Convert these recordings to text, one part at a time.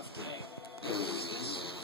of today. This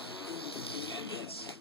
and this.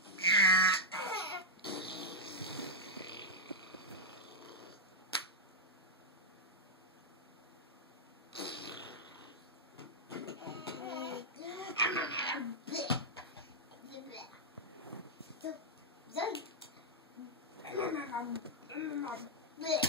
Blech.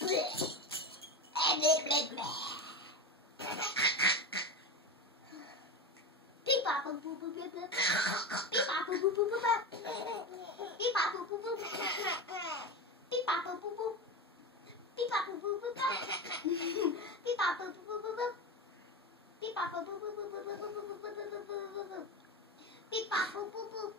Bye-bye.